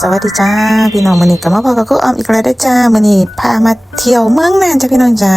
สวัสดีจ้าพี่น้องมื้อนี้ก็มาพบกับกูออมอีกแล้วเด้จ้ามื้อนี้พามาเที่ยวเมืองน่านจ้าพี่น้องจ้า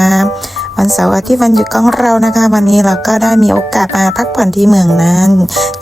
วันเสาร์อาทิตย์วันหยุดของเรานะคะ วันนี้เราก็ได้มีโอกาสมาพักผ่อนที่เมืองน่าน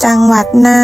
จังหวัดน่า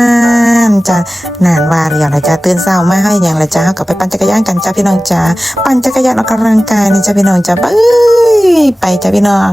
นจ้าน่านว่าอย่างไรจ้าตื่นเช้ามาให้อย่างไรจ้าก็ไปปั่นจักรยานกันจ้าพี่น้องจ้าปั่นจักรยานออกกำลังกายนี่จ้าพี่น้องจ้าไปไปจ้าพี่น้อง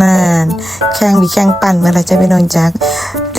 น่านแข่งวิแข่งปั่นเมื่อไรจ้าพี่น้องจ้า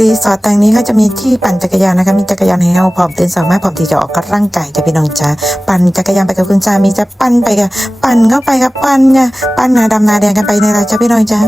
รีสอร์ททางนี้ก็จะมีที่ปั่นจักรยานนะคะ มีจักรยานให้เราพร้อมตื่นสามารถพร้อมที่จะออกกำลังกายจะพี่น้องจ้าปั่นจักรยานไปกับคุณจ้ามีจะปั่นไปกับปั่นเข้าไปกับปั่นเนี่ยปั่นนาดำนาแดงกันไปในราจ้าพี่น้องจ้า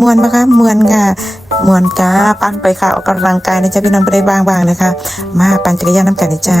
มวนปะคะมวนค่ะมวนจ้าปั่นไปค่ะออกกำลังกายนะจ้าพี่น้องไปได้บางๆนะคะ มาปั่นจักรยานน้ำกันนะจ้า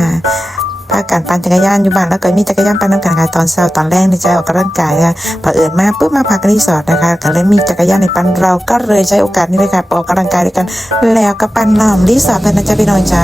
พากันปั่นจักรยานอยู่บ้านแล้วก็มีจักรยานปั่นน้ำกันค่ะตอนเช้าตอนแรกนี่จออกกำลังกายค่ะพอเอิญมาปุ๊บมาพักรีสอร์ทนะคะก็เลยมีจักรยานในปั่นเราก็เลยใช้โอกาสนี้เลยค่ะออกกำลังกายด้วยกัน แล้วก็ปั่นล้อมรีสอร์ทเลยนะจ๊ะพี่น้องจ้า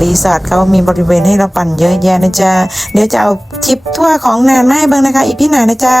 รีสอร์ทเขามีบริเวณให้เราปั่นเยอะแยะนะจ๊ะเดี๋ยวจะเอาทริปทั่วของนานมาให้เบิ่งนะคะอีพี่หนานะจ๊ะ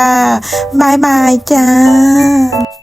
บายบายจ้า